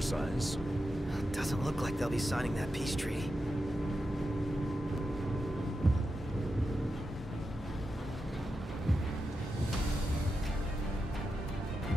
precise. Doesn't look like they'll be signing that peace treaty.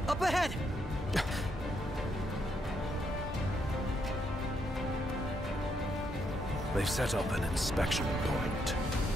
Up ahead! They've set up an inspection point.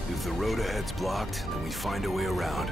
If the road ahead's blocked, then we find a way around.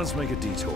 Let's make a detour.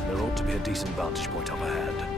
There ought to be a decent vantage point up ahead.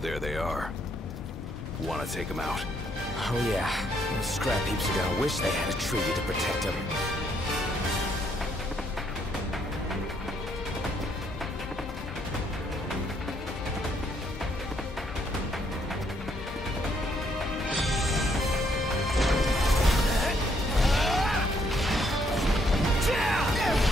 There they are. Want to take them out? Oh yeah, those scrap heaps are gonna wish they had a treaty to protect them.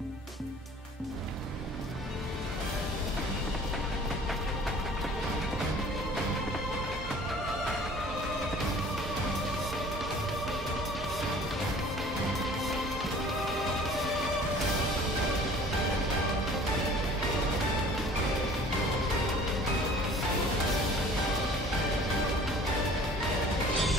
あ!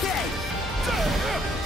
Okay.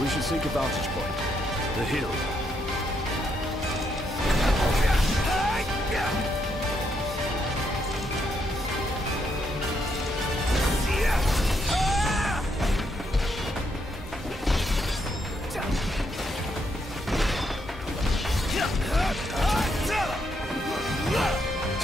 We should seek a vantage point. The hill.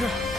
So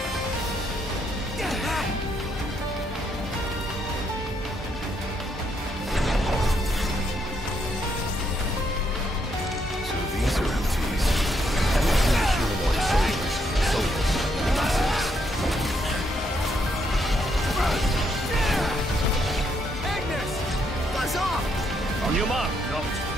On your mark, not.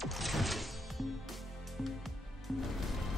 Thank you.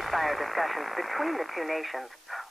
Ceasefire discussions between the two nations,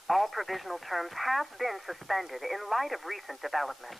all provisional terms have been suspended in light of recent developments.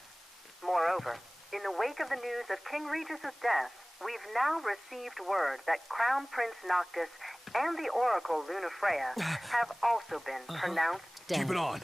Moreover, in the wake of the news of King Regis's death, we've now received word that Crown Prince Noctis and the Oracle Lunafreya have also been uh-huh. pronounced dead. Keep it on.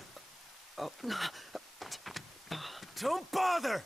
Oh. Don't bother!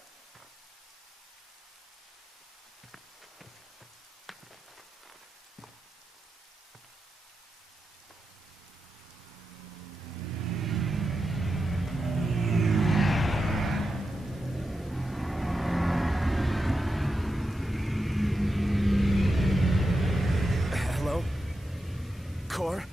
Cor?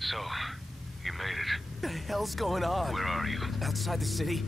So, you made it. The hell's going on? Where are you? Outside the city?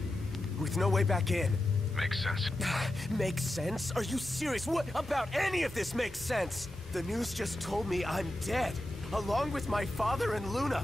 With no way back in. Makes sense. Makes sense? Are you serious? What about any of this makes sense? The news just told me I'm dead, along with my father and Luna.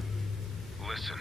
Listen,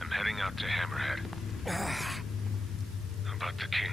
I'm heading out to Hammerhead. About the king.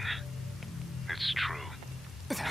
It's true.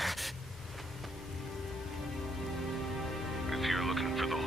If you're looking for the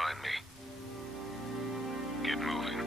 find me. Get moving.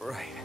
Right.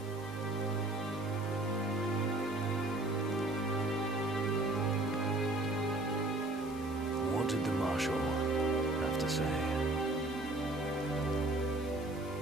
Wanted the Marshal, have to say.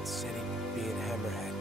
Said he'd be in Hammerhead.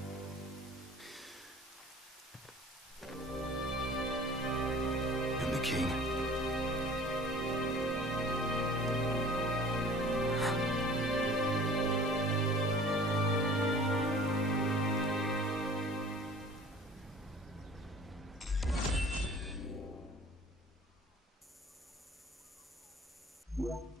Música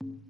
you